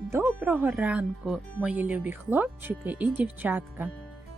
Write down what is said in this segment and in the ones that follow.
Доброго ранку, мої любі хлопчики і дівчатка.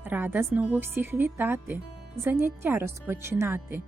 Рада знову всіх вітати, заняття розпочинати.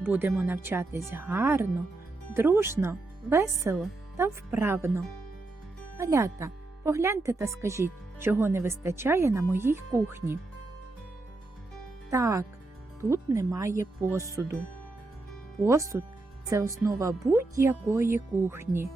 Будемо навчатись гарно, дружно, весело та вправно. Малята, погляньте та скажіть, чого не вистачає на моїй кухні. Так, тут немає посуду. Посуд це основа будь-якої кухні.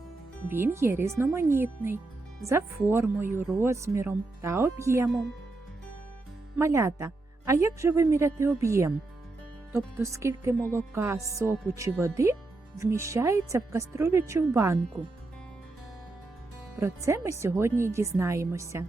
Він є різноманітний за формою, розміром та об'ємом. Малята, а як же виміряти об'єм? Тобто скільки молока, соку чи води вміщається в каструлю чи в банку? Про це ми сьогодні й дізнаємося.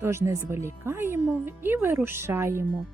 Тож не зволікаємо і вирушаємо.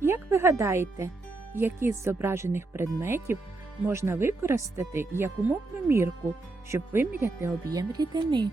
Як ви гадаєте, які з зображених предметів можна використати як умовну мірку, щоб виміряти об'єм рідини?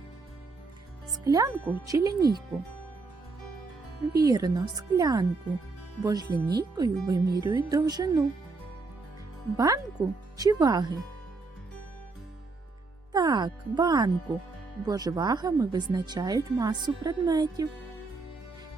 Склянку чи лінійку? Вірно, склянку, бо ж лінійкою вимірюють довжину. Банку чи ваги? Так, банку, бо ж вагами визначають масу предметів.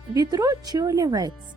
Відро чи олівець?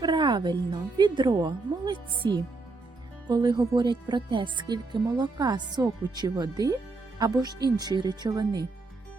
Правильно, відро, молодці. Коли говорять про те, скільки молока, соку чи води або ж іншої речовини,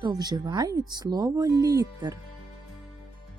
то вживають слово літр.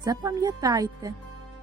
Запам'ятайте,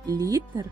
літр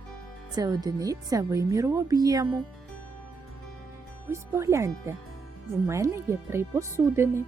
це одиниця виміру об'єму. Ось погляньте, в мене є три посудини.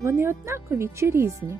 Вони однакові чи різні?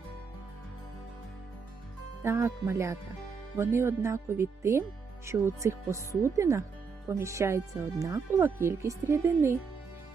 Так, малята, вони однакові тим, що у цих посудинах поміщається однакова кількість рідини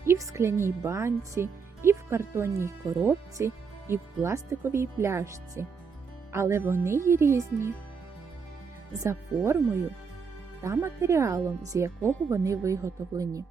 і в скляній банці, і в картонній коробці, і в пластиковій пляшці. Але вони є різні за формою та матеріалом, з якого вони виготовлені.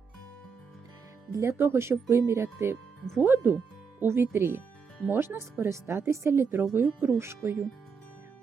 Для того, щоб виміряти воду у відрі, можна скористатися літровою кружкою.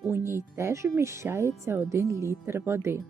У ній теж вміщається 1 літр води.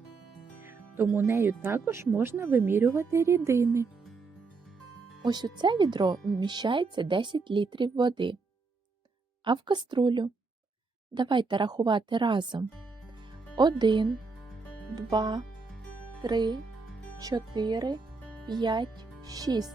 Тому нею також можна вимірювати рідини. Ось у це відро вміщається 10 літрів води. А в каструлю давайте рахувати разом. 1, 2, 3, 4, 5, 6.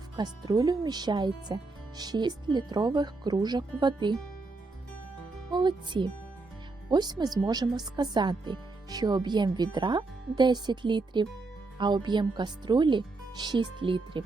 В каструлю вміщається 6 літрових кружок води. Молодці! Ось ми зможемо сказати, що об'єм відра 10 літрів, а об'єм каструлі 6 літрів.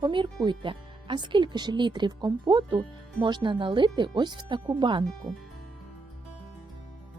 Поміркуйте, а скільки ж літрів компоту можна налити ось в таку банку?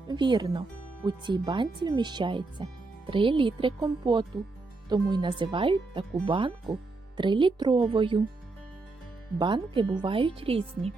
Вірно, у цій банці вміщається 3 літри компоту, тому й називають таку банку 3-літровою. Банки бувають різні.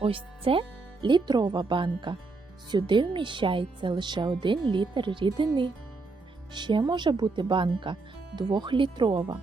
Ось це літрова банка. Сюди вміщається лише 1 літр рідини. Ще може бути банка 2-літрова.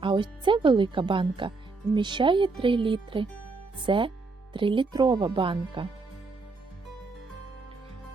А ось ця велика банка вміщає 3 літри. Це 3-літрова банка.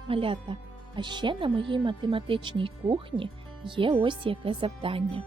Малята, а ще на моїй математичній кухні є ось яке завдання.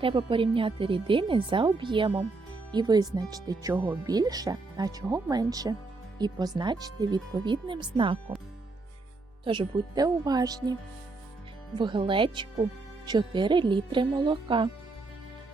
Треба порівняти рідини за об'ємом і визначити, чого більше, а чого менше, і позначити відповідним знаком. Тож будьте уважні. В глечку 4 літри молока,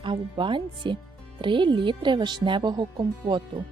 а в банці 3 літри вишневого компоту.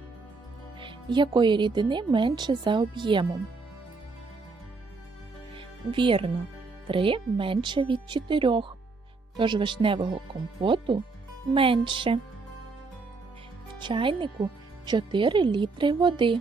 Якої рідини менше за об'ємом? Вірно, 3 менше від 4, тож вишневого компоту менше. В чайнику 4 літри води,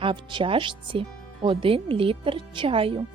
а в чашці 1 літр чаю.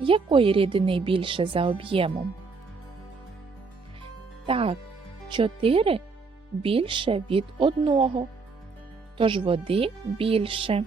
Якої рідини більше за об'ємом? Так, 4 більше від 1, тож води більше.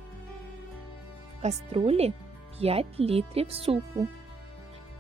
В каструлі 5 літрів супу.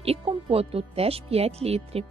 І компоту теж 5 літрів.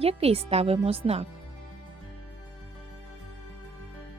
Який ставимо знак?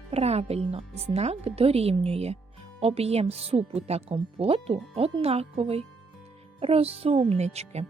Правильно, знак дорівнює. Об'єм супу та компоту однаковий. Розумнички.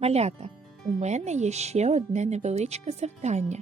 Малята, у мене є ще одне невеличке завдання.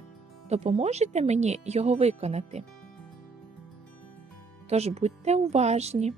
Допоможете мені його виконати? Тож будьте уважні.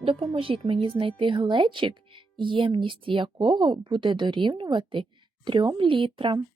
Допоможіть мені знайти глечик, ємність якого буде дорівнювати 3 літрам.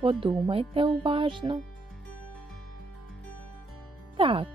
Подумайте уважно. Так,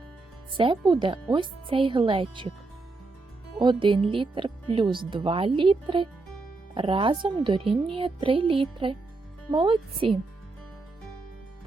це буде ось цей глечик. 1 літр плюс 2 літри разом дорівнює 3 літри. Молодці!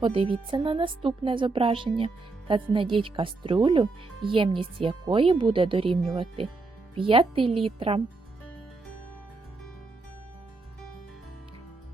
Подивіться на наступне зображення та знайдіть каструлю, ємність якої буде дорівнювати 5 літрам.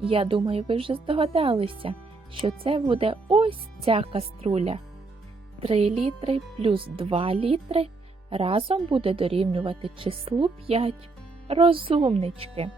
Я думаю, ви вже здогадалися, що це буде ось ця каструля. 3 літри плюс 2 літри разом буде дорівнювати числу 5. Розумнички.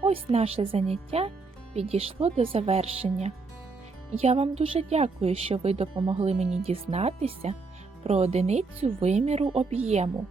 Ось наше заняття підійшло до завершення. Я вам дуже дякую, що ви допомогли мені дізнатися про одиницю виміру об'єму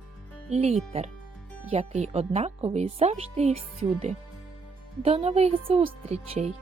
літер, який однаковий завжди і всюди. До нових зустрічей!